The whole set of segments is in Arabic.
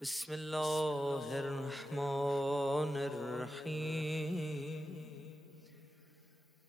بسم الله الرحمن الرحيم.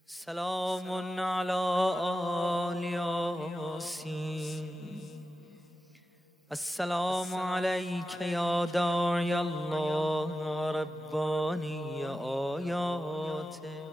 سلام على آل ياسين. السلام عليك يا داعي الله رباني آياته.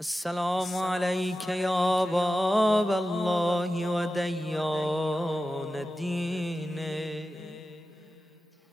السلام عليك يا باب الله وديان دينه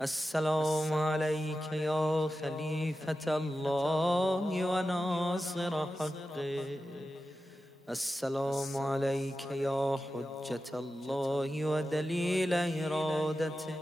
السلام عليك يا خليفة الله وناصر حقه. السلام عليك يا حجة الله ودليل إرادته.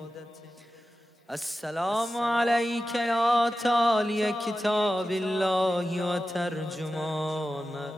السلام عليك يا تالي كتاب الله وترجمانه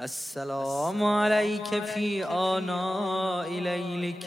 السلام عليك في آناء ليلك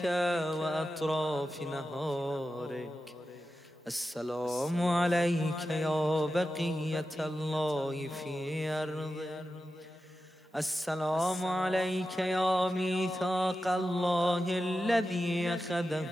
وأطراف نهارك. السلام عليك يا بقية الله في أرضه السلام عليك يا ميثاق الله الذي أخذه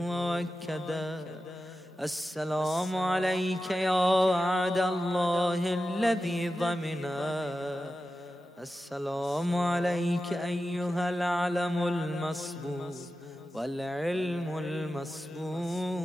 ووكده السلام عليك يا وعد الله الذي ضمنه السلام عليك أيها العلم المصبوب والعلم المصبوب.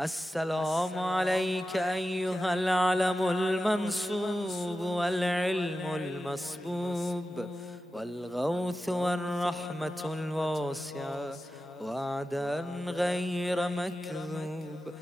السلام عليك أيها العلم المنصوب والعلم المصبوب والغوث والرحمة الواسعة وعدا غير مكذوب.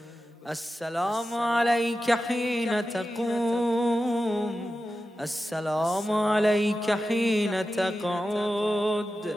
السلام عليك حين تقوم. السلام عليك حين تقعد.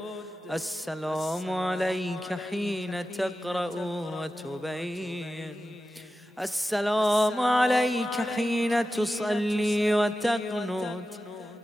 السلام عليك حين تقرأ وتبين. السلام عليك حين تصلي وتقنت.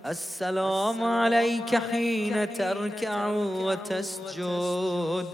السلام عليك حين تركع وتسجد.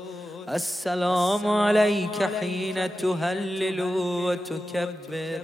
السلام عليك حين تهلل وتكبر.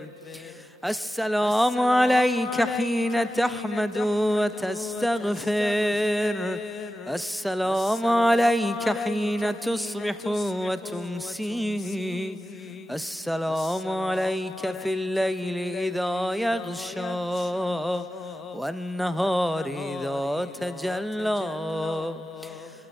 السلام عليك حين تحمد وتستغفر. السلام عليك حين تصبح وتمسي. السلام عليك في الليل إذا يغشى والنهار إذا تجلى.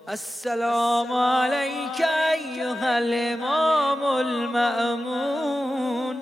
السلام عليك أيها الإمام المأمون.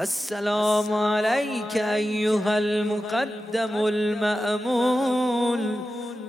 السلام عليك أيها المقدم المأمول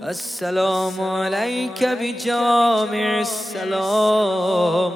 السلام عليك بجامع السلام.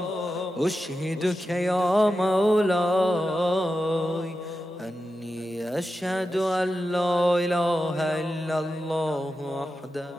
أشهدك يا مولاي. أني أشهد أن لا إله إلا الله وحده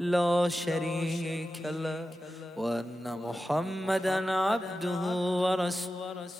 لا شريك له وأن محمدا عبده ورسوله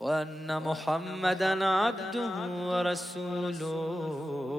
وأن محمدا عبده ورسوله.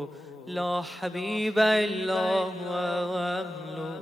لا حبيب إلا هو وأهله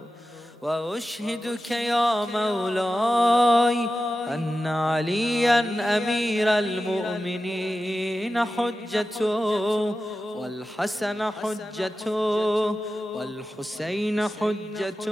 وأشهدك يا مولاي أن عليا أمير المؤمنين حجته والحسن حجته والحسين حجته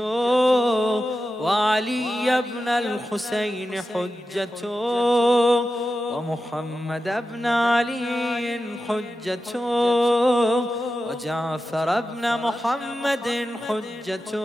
وعلي بن الحسين حجته ومحمد بن علي حجته وجعفر بن محمد حجته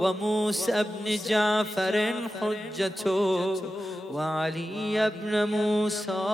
وموسى بن جعفر حجته وعلي بن موسى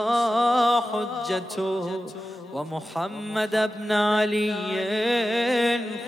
حجته ومحمد بن علي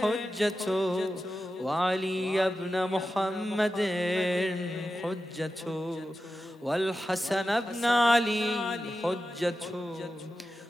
حجته وعلي بن محمد حجته والحسن بن علي حجته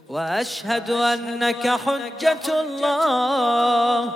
وأشهد أنك حجة الله.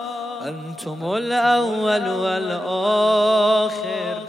أنتم الأول والآخر.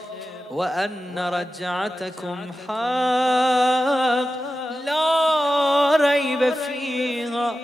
وأن رجعتكم حق. لا ريب فيها.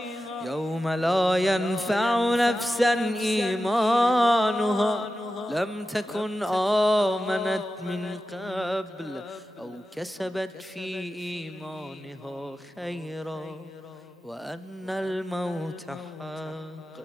يوم لا ينفع نفسا إيمانها. لم تكن آمنت من قبل أو كسبت في إيمانها خيرا. وأن الموت حق.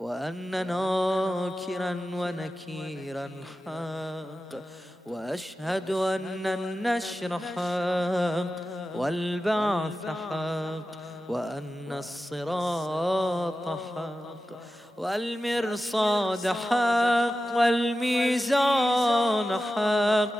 وأن ناكرا ونكيرا حق. وأشهد أن النشر حق. والبعث حق. وأن الصراط حق والمرصاد حق والميزان حق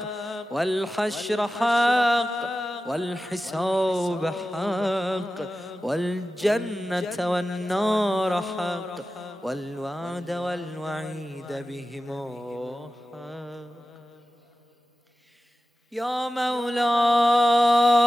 والحشر حق والحساب حق والجنة والنار حق والوعد والوعيد بهما حق. يا مولاي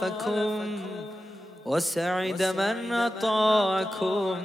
خالفكم وسعد من أطاعكم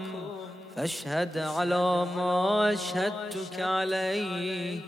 فاشهد على ما أشهدتك عليه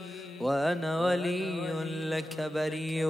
وأنا ولي لك بريء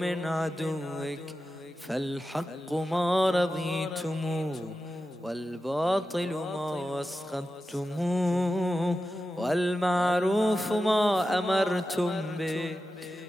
من عدوك فالحق ما رضيتموه والباطل ما أسخطتموه والمعروف ما أمرتم به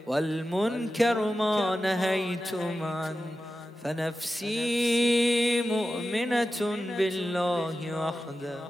والمنكر ما نهيتم عنه فنفسي مؤمنة بالله وحده.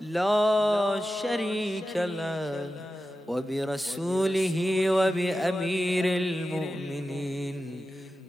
لا شريك له وبرسوله وبأمير المؤمنين.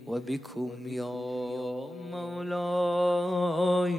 وبكم يا مولاي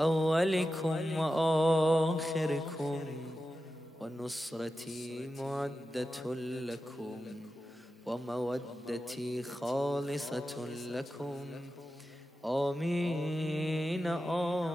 أولكم وآخركم. ونصرتي معدة لكم. ومودتي خالصة لكم. آمين. آمين.